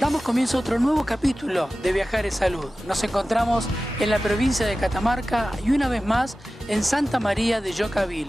Damos comienzo a otro nuevo capítulo de Viajar es Salud. Nos encontramos en la provincia de Catamarca y una vez más en Santa María de Yocavil.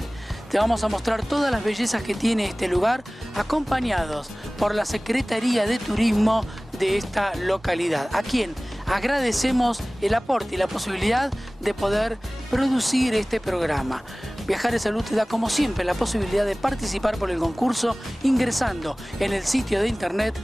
Te vamos a mostrar todas las bellezas que tiene este lugar, acompañados por la Secretaría de Turismo de esta localidad, a quien agradecemos el aporte y la posibilidad de poder producir este programa. Viajar en Salud te da como siempre la posibilidad de participar por el concurso ingresando en el sitio de internet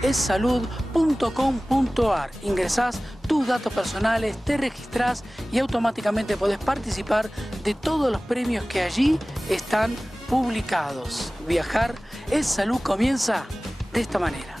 viajaresalud.com.ar. Ingresás tus datos personales, te registrás y automáticamente podés participar de todos los premios que allí están publicados. Viajar es salud comienza de esta manera.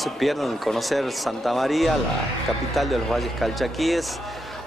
Se pierdan conocer Santa María, la capital de los valles calchaquíes,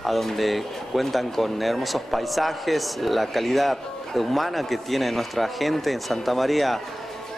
a donde cuentan con hermosos paisajes, la calidad humana que tiene nuestra gente en Santa María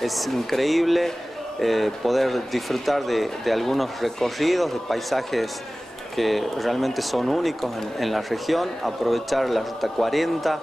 es increíble, eh, poder disfrutar de, algunos recorridos, de paisajes que realmente son únicos en, la región, aprovechar la Ruta 40,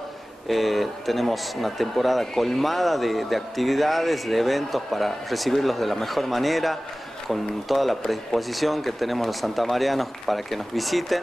eh, tenemos una temporada colmada de actividades, de eventos para recibirlos de la mejor manera, con toda la predisposición que tenemos los santamarianos para que nos visiten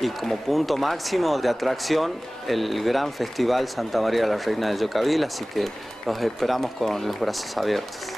y como punto máximo de atracción el gran festival Santa María la Reina de Yocavil, así que los esperamos con los brazos abiertos.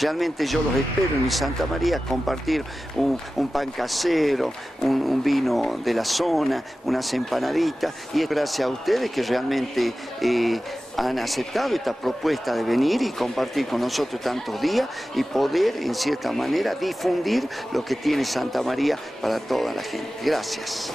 Realmente yo los espero en mi Santa María, compartir un, pan casero, un, un, vino de la zona, unas empanaditas. Y es gracias a ustedes que realmente eh, han aceptado esta propuesta de venir y compartir con nosotros tantos días y poder, en cierta manera, difundir lo que tiene Santa María para toda la gente. Gracias.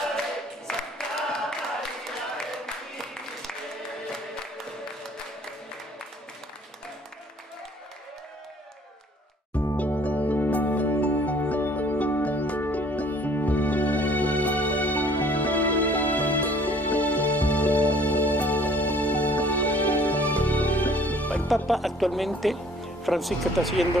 Papa actualmente, Francisca está haciendo,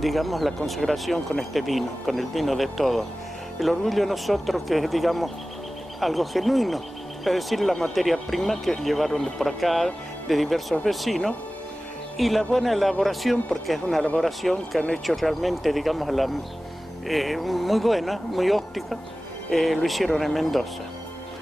digamos, la consagración con este vino, con el vino de todos. El orgullo de nosotros que es, digamos, algo genuino, es decir, la materia prima que llevaron de por acá, de diversos vecinos, y la buena elaboración, porque es una elaboración que han hecho realmente, digamos, la, eh, muy buena, muy óptica, eh, lo hicieron en Mendoza.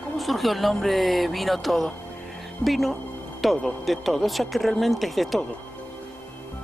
¿Cómo surgió el nombre Vino Todo? Vino todo, de todo, o sea que realmente es de todo.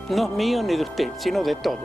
No es mío ni de usted, sino de todo.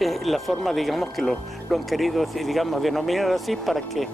Es la forma, digamos, que lo, han querido, digamos, denominar así para que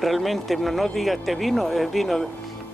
realmente uno no diga este vino, es vino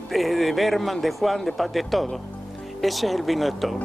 de, de Berman, de Juan, de, de todo. Ese es el vino de todo.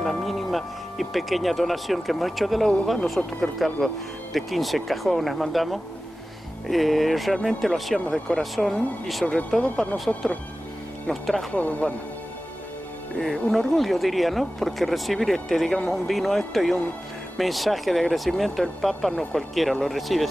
Una mínima y pequeña donación que hemos hecho de la uva, nosotros creo que algo de 15 cajones mandamos, eh, realmente lo hacíamos de corazón y sobre todo para nosotros nos trajo, eh, un orgullo diría, ¿no? Porque recibir este, digamos, un vino esto y un mensaje de agradecimiento del Papa no cualquiera lo recibe.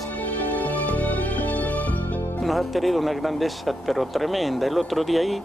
nos ha tenido una grandeza pero tremenda. El otro día ahí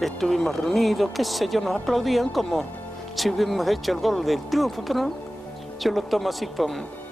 estuvimos reunidos, qué sé yo, nos aplaudían como si hubiéramos hecho el gol del triunfo, pero yo lo tomo así con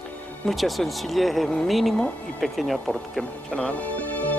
mucha sencillez, un mínimo y pequeño aporte que hemos hecho nada más.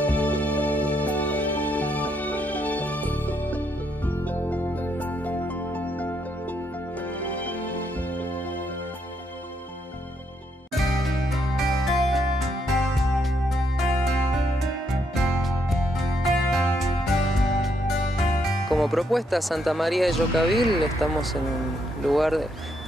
Propuesta Santa María de Yocavil estamos en un lugar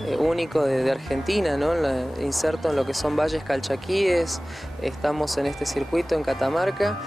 eh, único de, Argentina, ¿no? inserto en lo que son valles calchaquíes, estamos en este circuito en Catamarca.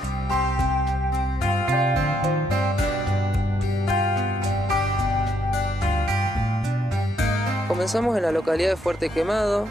Comenzamos en la localidad de Fuerte Quemado,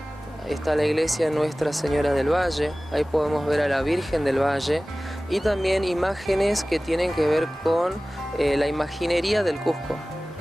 está la iglesia Nuestra Señora del Valle, ahí podemos ver a la Virgen del Valle y también imágenes que tienen que ver con eh, la imaginería del Cusco.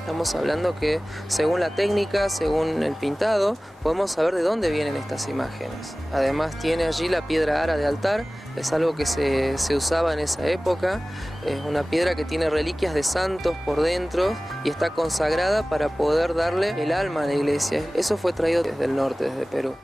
Estamos hablando que según la técnica, según el pintado, podemos saber de dónde vienen estas imágenes. Además tiene allí la piedra ara de altar, es algo que se, se, usaba en esa época, es una piedra que tiene reliquias de santos por dentro y está consagrada para poder darle el alma a la iglesia. Eso fue traído desde el norte, desde Perú.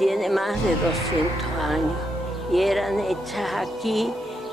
Tiene más de 200 años y eran hechas aquí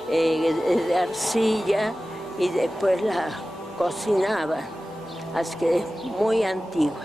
eh, de arcilla y después la cocinaban, así que es muy antigua,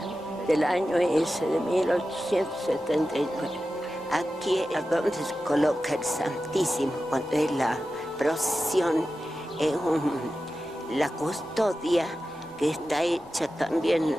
del año ese, de 1879. Aquí es donde se coloca el Santísimo, cuando es la procesión, es la custodia que está hecha también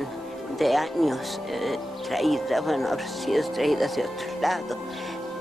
de años. Eh, traídas, bueno, sido traídas de otro lado,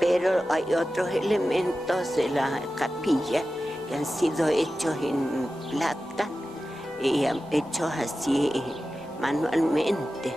pero hay otros elementos de la capilla que han sido hechos en plata y hechos así manualmente,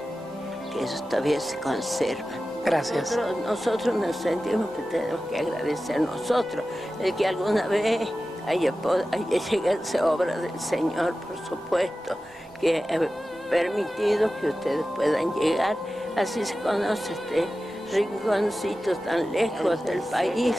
que eso todavía se conserva. Gracias. Nosotros, nos sentimos que tenemos que agradecer nosotros de que alguna vez haya, haya llegado esa obra del Señor, por supuesto, que ha permitido que ustedes puedan llegar Así se conoce este rinconcito tan lejos del país.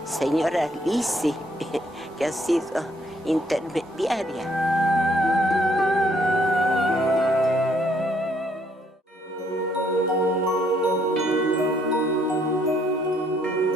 La señora Lisi, que ha sido intermediaria.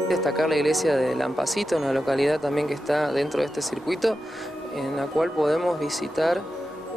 destacar la iglesia de Lampacito, una localidad también que está dentro de este circuito, en la cual podemos visitar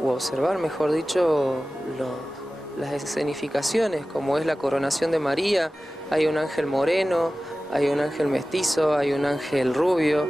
o observar, mejor dicho, los las escenificaciones, como es la coronación de María, hay un ángel moreno, hay un ángel mestizo, hay un ángel rubio.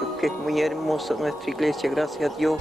Porque es muy hermosa nuestra iglesia, gracias a Dios,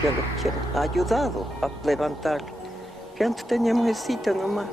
que ha ayudado a levantar. Que antes teníamos el sitio nomás,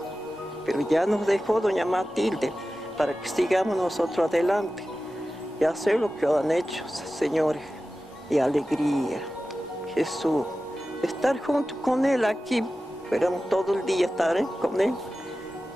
pero ya nos dejó doña Matilde para que sigamos nosotros adelante y hacer lo que han hecho, señores y alegría. Jesús, estar junto con Él aquí, pero todo el día estar con Él,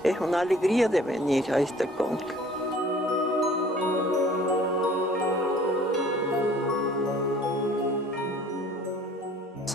es una alegría de venir a este encuentro.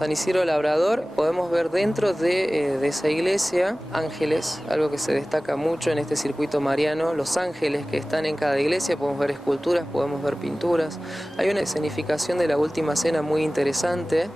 San Isidro Labrador, podemos ver dentro eh, de, esa iglesia ángeles, algo que se destaca mucho en este circuito mariano, los ángeles que están en cada iglesia, podemos ver esculturas, podemos ver pinturas. Hay una escenificación de la última cena muy interesante,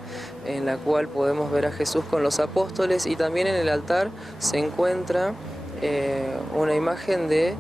en la cual podemos ver a Jesús con los apóstoles y también en el altar se encuentra eh, una imagen de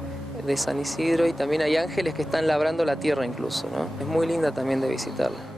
San Isidro y también hay ángeles que están labrando la tierra incluso. Es muy linda también de visitarla.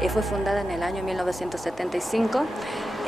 Eh, fue fundada en el año 1975,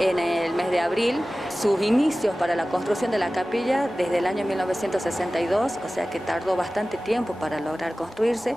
en el mes de abril. Sus inicios para la construcción de la capilla desde el año 1962, o sea que tardó bastante tiempo para lograr construirse,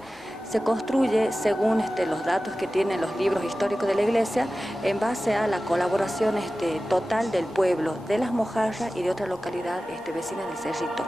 se construye según este, los datos que tienen los libros históricos de la iglesia, en base a la colaboración este, total del pueblo, de las Mojarras y de otra localidad este, vecina del Cerrito.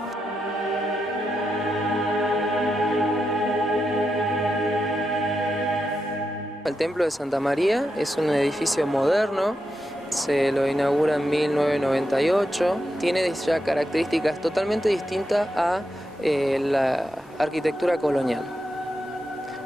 El templo de Santa María. Es un edificio moderno. Se lo inaugura en 1998, tiene ya características totalmente distintas a eh, la arquitectura colonial.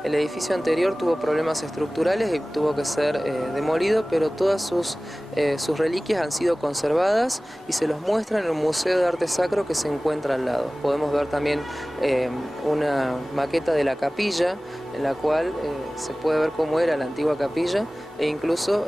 El edificio anterior tuvo problemas estructurales y tuvo que ser eh, demolido, pero todas sus, eh, sus reliquias han sido conservadas y se los muestra en el Museo de Arte Sacro que se encuentra al lado. Podemos ver también eh, una maqueta de la capilla en la cual se puede ver cómo era la antigua capilla e incluso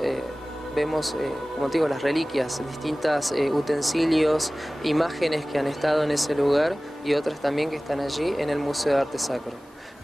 vemos, como te digo, las reliquias, distintos utensilios, imágenes que han estado en ese lugar y otras también que están allí en el Museo de Arte Sacro.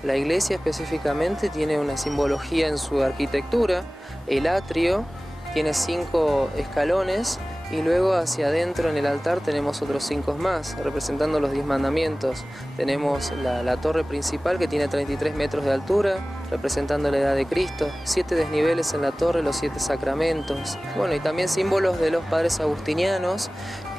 La iglesia específicamente tiene una simbología en su arquitectura. El atrio tiene cinco escalones y luego hacia adentro en el altar tenemos otros cinco más, representando los diez mandamientos. Tenemos la, torre principal que tiene 33 metros de altura, representando la edad de Cristo, siete desniveles en la torre, los siete sacramentos. Bueno, y también símbolos de los padres agustinianos,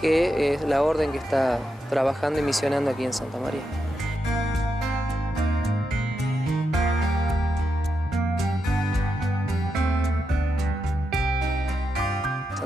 que es la orden que está trabajando y misionando aquí en Santa María.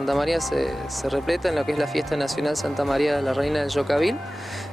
Santa María se, repleta en lo que es la fiesta nacional Santa María de la Reina del Yocavil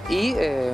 y eh,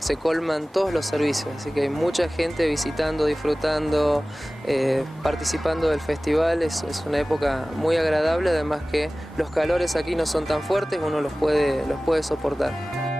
se colman todos los servicios, así que hay mucha gente visitando, disfrutando, eh, participando del festival, es, es, una época muy agradable, además que los calores aquí no son tan fuertes, uno los puede, los puede soportar.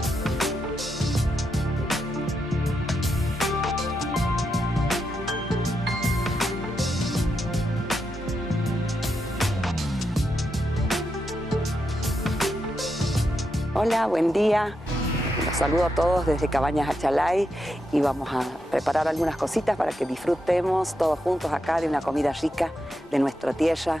Saludo a todos desde Cabañas Achalay y vamos a preparar algunas cositas para que disfrutemos todos juntos acá de una comida rica de nuestra tierra,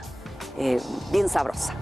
eh, bien sabrosa.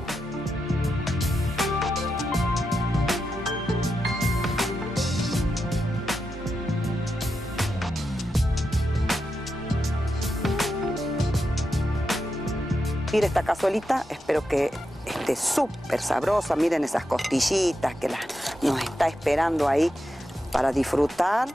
Esta cazuelita, espero que esté súper sabrosa. Miren esas costillitas que nos está esperando ahí para disfrutar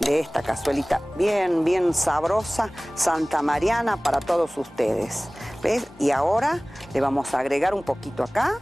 de esta cazuelita bien, bien sabrosa, Santa Mariana para todos ustedes. ¿Ves? Y ahora le vamos a agregar un poquito acá.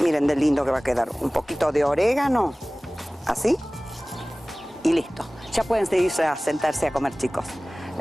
Miren de lindo que va a quedar. Un poquito de orégano, así. Y listo. Ya pueden seguirse a sentarse a comer, chicos.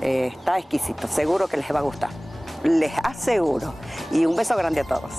Eh, está exquisito, seguro que les va a gustar les aseguro. Y un beso grande a todos.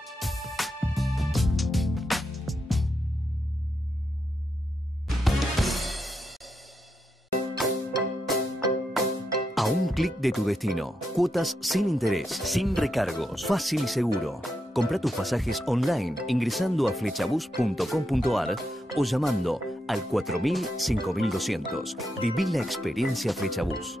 A un clic de tu destino. Cuotas sin interés, sin recargos, fácil y seguro. Compra tus pasajes online ingresando a flechabus.com.ar o llamando al 4000-5200. Viví la experiencia Flechabús.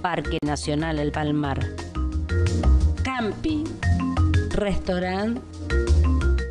Parque Nacional El Palmar. Camping. Restaurante.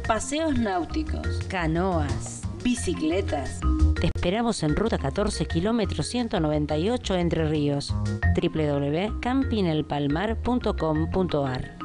Paseos náuticos. Canoas. Bicicletas. Te esperamos en ruta 14, kilómetro 198 Entre Ríos. www.campinelpalmar.com.ar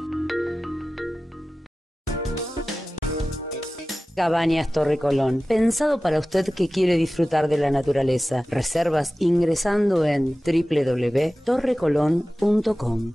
Cabañas Torre Colón. Pensado para usted que quiere disfrutar de la naturaleza. Reservas ingresando en www.torrecolón.com.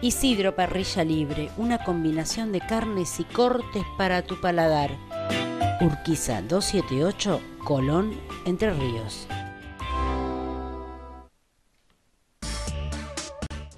Isidro Parrilla Libre, una combinación de carnes y cortes para tu paladar. Urquiza 278, Colón, Entre Ríos.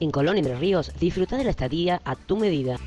En Colón Entre Ríos disfruta de la estadía a tu medida.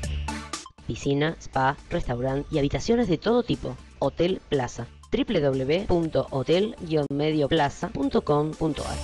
Piscina, spa, restaurante y habitaciones de todo tipo. Hotel Plaza. www.hotel-medioplaza.com.ar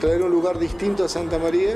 Traer un lugar distinto a Santa María,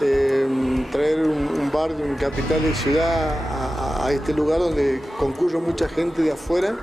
eh, traer un, un bar de un capital de ciudad a a este lugar donde concurre mucha gente de afuera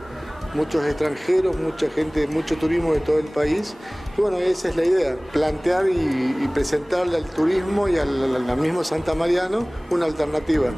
muchos extranjeros, mucha gente, mucho turismo de todo el país. Y bueno, esa es la idea, plantear y, presentarle al turismo y al, mismo Santa Mariano una alternativa.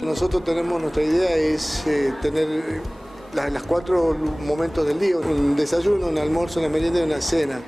Nosotros tenemos, nuestra idea es eh, tener las, cuatro momentos del día, un desayuno, un almuerzo, una merienda y una cena,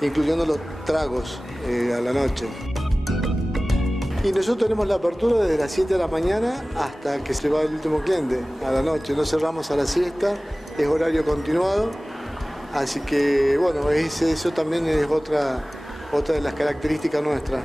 incluyendo los tragos eh, a la noche. Y nosotros tenemos la apertura desde las 7 de la mañana hasta que se va el último cliente, a la noche. No cerramos a la siesta, es horario continuado. Así que, bueno, eso también es otra, otra de las características nuestras.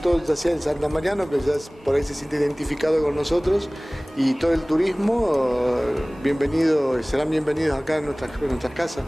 todo ya sea en Santa Mariano, que ya por ahí se siente identificado con nosotros, y todo el turismo, bienvenido, serán bienvenidos acá en nuestras, en nuestras casas.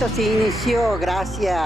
Esto se inició gracias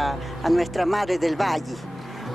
a nuestra Madre del Valle,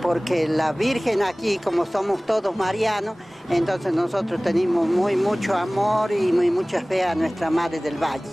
porque la Virgen aquí, como somos todos marianos, entonces nosotros tenemos muy mucho amor y muy mucha fe a nuestra Madre del Valle.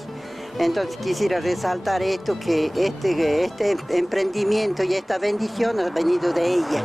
Entonces quisiera resaltar esto, que este, este emprendimiento y esta bendición ha venido de ella.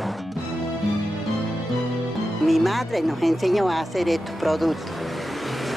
Mi madre nos enseñó a hacer estos productos.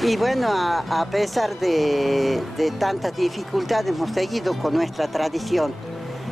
Y bueno, a, pesar de, tantas dificultades hemos seguido con nuestra tradición.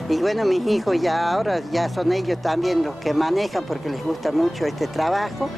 Y bueno, mis hijos ya ahora ya son ellos también los que manejan porque les gusta mucho este trabajo.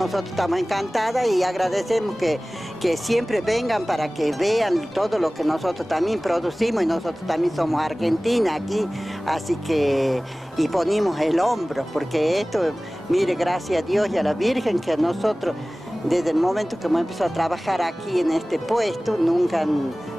Nosotros estamos encantadas y agradecemos que, que, siempre vengan para que vean todo lo que nosotros también producimos y nosotros también somos Argentina aquí, así que y ponemos el hombro, porque esto, mire, gracias a Dios y a la Virgen que nosotros desde el momento que hemos empezado a trabajar aquí en este puesto, nunca,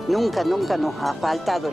nunca, nunca nos ha faltado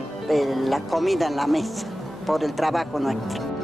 la comida en la mesa por el trabajo nuestro.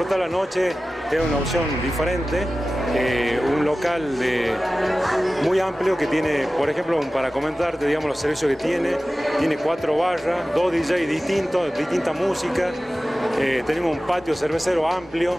Disfrutar la noche es una opción diferente, eh, un local muy amplio que tiene, por ejemplo, para comentarte, digamos, los servicios que tiene, tiene cuatro barras, dos DJs distintos, distinta música, eh, tenemos un patio cervecero amplio,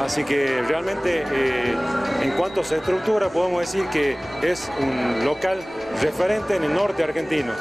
así que realmente eh, en cuanto a su estructura podemos decir que es un local referente en el norte argentino.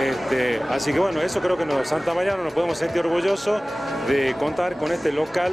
Este, así que bueno, eso creo que en Santa Mariano nos podemos sentir orgullosos de contar con este local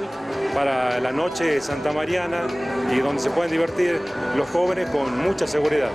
para la noche Santa Mariana y donde se pueden divertir los jóvenes con mucha seguridad.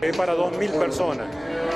Es para 2.000 personas,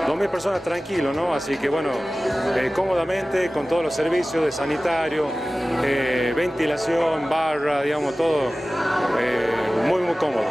2.000 personas tranquilos, ¿no? Así que bueno, eh, cómodamente, con todos los servicios de sanitario, eh, ventilación, barra, digamos, todo eh, muy, muy cómodo.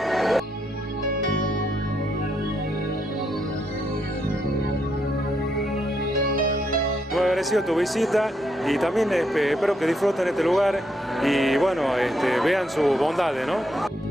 Tu visita y también este, espero que disfruten este lugar y bueno, este, vean su bondad, ¿no?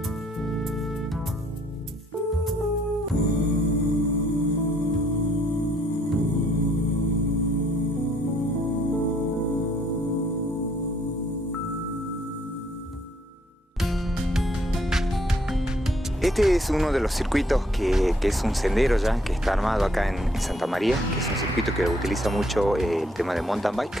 Este es uno de los circuitos que, es un sendero ya, que está armado acá en, Santa María, que es un circuito que utiliza mucho eh, el tema de mountain bike,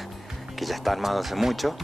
que ya está armado hace mucho.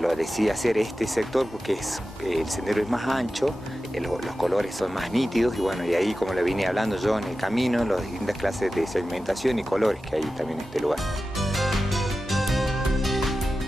lo decide hacer este sector porque es, el sendero es más ancho, los colores son más nítidos y bueno, y ahí como le vine hablando yo en el camino, las distintas clases de segmentación y colores que hay también en este lugar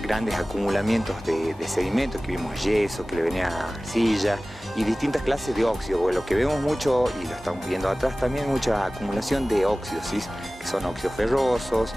grandes acumulamientos de, sedimentos, que vimos yeso, que le venía arcilla y distintas clases de óxido. Lo que vemos mucho, y lo estamos viendo atrás también, mucha acumulación de óxidos, que son óxidos ferrosos,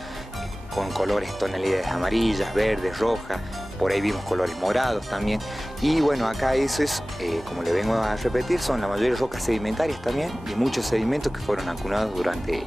con colores, tonalidades amarillas, verdes, rojas, por ahí vimos colores morados también. Y bueno, acá eso es, eh, como le vengo a repetir, son la mayoría rocas sedimentarias también y muchos sedimentos que fueron acumulados durante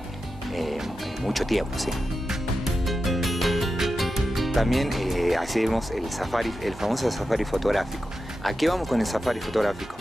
eh, mucho tiempo. ¿sí? También eh, hacemos el safari, el famoso safari fotográfico. ¿A qué vamos con el safari fotográfico?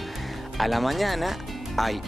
A la mañana hay,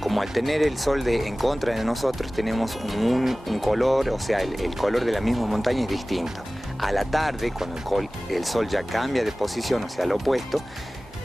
como al tener el sol de, en contra de nosotros, tenemos un, color, o sea, el, color de la misma montaña es distinto. A la tarde, cuando el, el sol ya cambia de posición, o sea, al opuesto,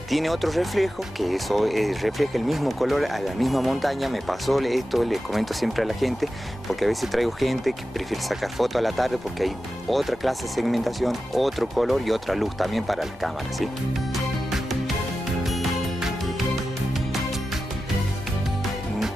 tiene otro reflejo, que eso eh, refleja el mismo color a la misma montaña. Me pasó esto, le comento siempre a la gente, porque a veces traigo gente que prefiere sacar foto a la tarde porque hay otra clase de segmentación, otro color y otra luz también para la cámara. ¿sí?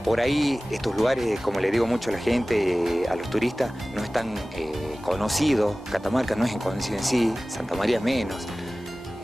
Por ahí estos lugares, como le digo mucho a la gente, a los turistas, no están eh, conocidos. Catamarca no es conocido en sí, Santa María menos.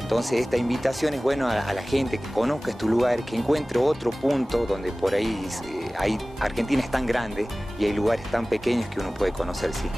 Entonces esta invitación es bueno a, la gente que conozca este lugar, que encuentre otro punto donde por ahí hay, Argentina es tan grande y hay lugares tan pequeños que uno puede conocer, sí.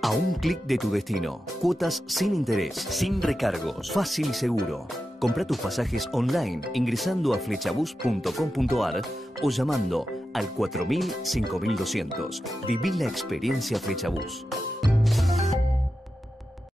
A un clic de tu destino. Cuotas sin interés, sin recargos, fácil y seguro. Compra tus pasajes online ingresando a flechabus.com.ar o llamando al 4000-5200. Viví la experiencia Flechabus.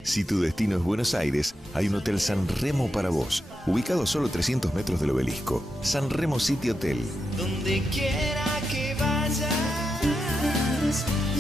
Si tu destino es Buenos Aires, hay un Hotel San Remo para vos, ubicado a solo 300 metros del obelisco. San Remo City Hotel. Donde quiera que vayas,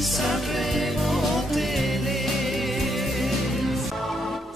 San Remo Hoteles.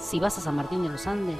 Si vas a San Martín de los Andes,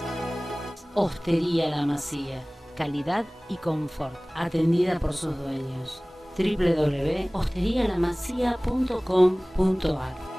Hostería La Masía. Calidad y confort. Atendida por sus dueños. www.hosterialamasía.com.ar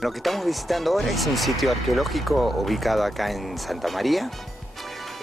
Lo que estamos visitando ahora es un sitio arqueológico ubicado acá en Santa María.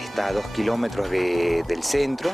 Está a dos kilómetros del centro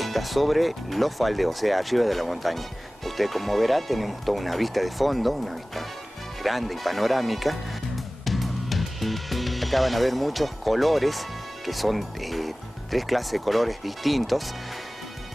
está sobre los faldeos, o sea, arriba de la montaña. Usted como verá tenemos toda una vista de fondo, una vista grande y panorámica. Acá van a ver muchos colores, que son eh, tres clases de colores distintos.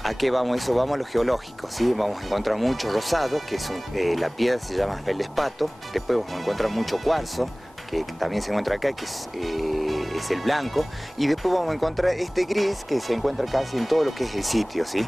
¿A qué vamos eso? Vamos a lo geológico, ¿sí? Vamos a encontrar mucho rosado, que es eh, la piedra se llama feldespato. Después vamos a encontrar mucho cuarzo, que también se encuentra acá, que eh, es, el blanco. Y después vamos a encontrar este gris, que se encuentra casi en todo lo que es el sitio, ¿sí?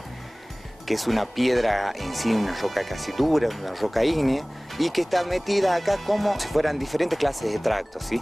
que es una piedra en sí, una roca casi dura, una roca ígnea, y que está metida acá como si fueran diferentes clases de tractos. ¿sí?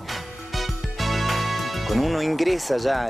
Cuando uno ingresa ya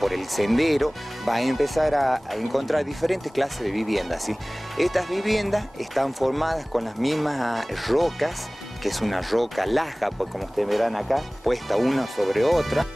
por el sendero, va a empezar a, encontrar diferentes clases de viviendas. ¿sí? Estas viviendas están formadas con las mismas rocas que es una roca laja, pues como ustedes verán acá, puesta una sobre otra.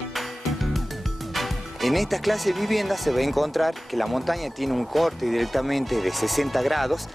En estas clases de viviendas se va a encontrar que la montaña tiene un corte directamente de 60 grados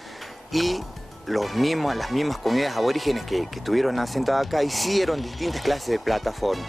y los mismos, las mismas comunidades aborígenes que, estuvieron asentadas acá hicieron distintas clases de plataformas.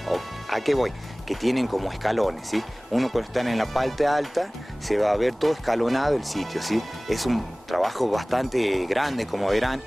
¿A qué voy? Que tienen como escalones, ¿sí? Uno cuando está en la parte alta se va a ver todo escalonado el sitio, ¿sí? Es un trabajo bastante grande, como verán.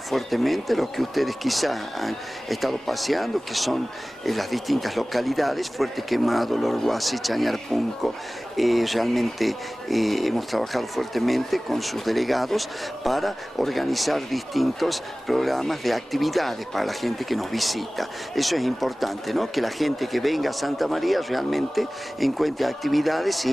Fuertemente, lo que ustedes quizás han estado paseando, que son eh, las distintas localidades, Fuerte Quemado, Lorguasi, Chañarpunco, eh, realmente eh, hemos trabajado fuertemente con sus delegados para organizar distintos programas de actividades para la gente que nos visita. Eso es importante, ¿no? que la gente que venga a Santa María realmente encuentre actividades y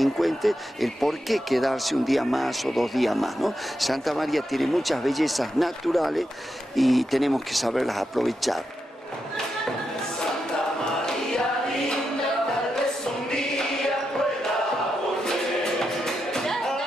encuentre el por qué quedarse un día más o dos días más. ¿no? Santa María tiene muchas bellezas naturales y tenemos que saberlas aprovechar.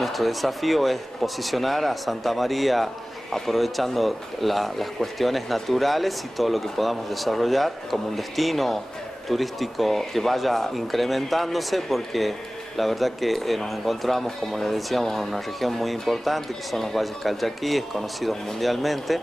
Nuestro desafío es posicionar a Santa María aprovechando la- las cuestiones naturales y todo lo que podamos desarrollar como un destino turístico que vaya incrementándose porque la verdad que eh, nos encontramos, como les decíamos, en una región muy importante que son los valles calchaquíes, conocidos mundialmente,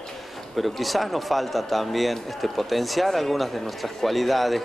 pero quizás nos falta también este, potenciar algunas de nuestras cualidades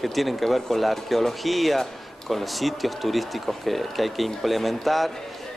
que tienen que ver con la arqueología, con los sitios turísticos que hay que implementar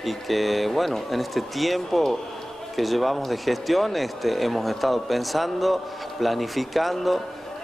y que, bueno, en este tiempo que llevamos de gestión este, hemos estado pensando, planificando,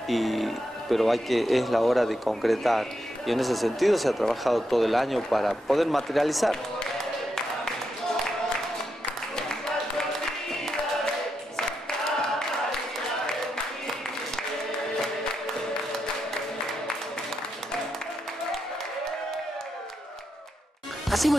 y, pero hay que, es la hora de concretar. Y en ese sentido se ha trabajado todo el año para poder materializar.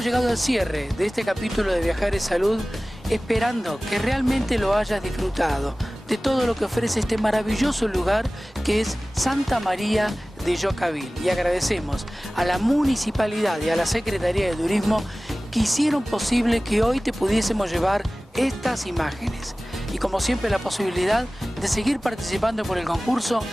Llegado al cierre de este capítulo de Viajar es Salud, esperando que realmente lo hayas disfrutado de todo lo que ofrece este maravilloso lugar que es Santa María de Yocavil. Y agradecemos a la Municipalidad y a la Secretaría de Turismo que hicieron posible que hoy te pudiésemos llevar estas imágenes. Y como siempre la posibilidad de seguir participando por el concurso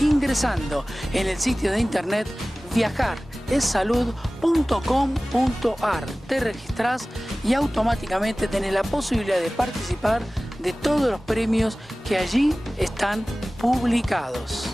ingresando en el sitio de internet viajaresalud.com.ar. Te registras y automáticamente tenés la posibilidad de participar de todos los premios que allí están publicados.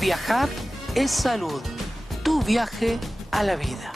Viajar es salud. Tu viaje a la vida.